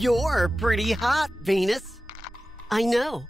You're pretty hot, Venus. I know.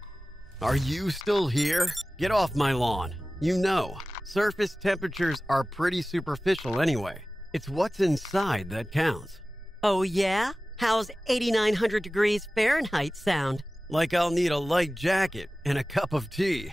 Are you still here? Get off my lawn. You know, surface temperatures are pretty superficial anyway. It's what's inside that counts. Oh, yeah? How's 8,900 degrees Fahrenheit sound? Like I'll need a light jacket and a cup of tea.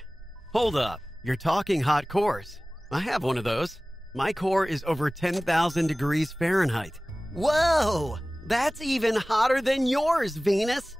Hold up, you're talking hot cores. I have one of those. My core is over 10,000 degrees Fahrenheit. Whoa! That's even hotter than yours, Venus.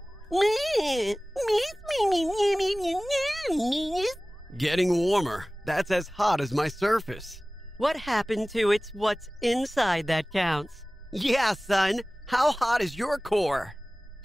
Getting warmer. That's as hot as my surface. What happened to it's what's inside that counts? Yeah, Sun. How hot is your core?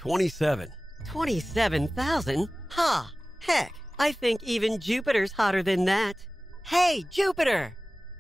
27. 27,000? Ha! Heck, I think even Jupiter's hotter than that. Hey, Jupiter!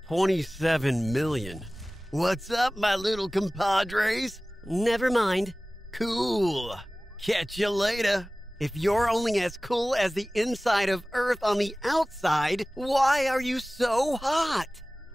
27 million. What's up, my little compadres? Never mind. Cool. Catch you later. If you're only as cool as the inside of Earth on the outside, why are you so hot?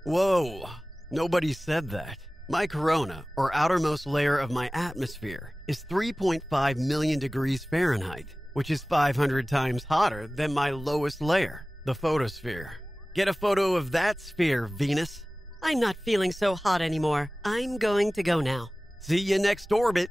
Whoa, nobody said that. My corona, or outermost layer of my atmosphere, is 3.5 million degrees Fahrenheit, which is 500 times hotter than my lowest layer, the photosphere. Get a photo of that sphere, Venus. I'm not feeling so hot anymore. I'm going to go now. See you next orbit.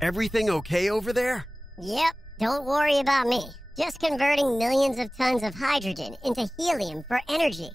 Everything okay over there? Yep, don't worry about me. Just converting millions of tons of hydrogen into helium for energy.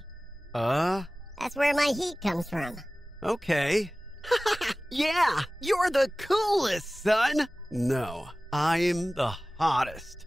Uh, That's where my heat comes from. okay. yeah, you're the coolest, Sun. No, I'm the hottest.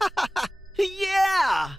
yeah!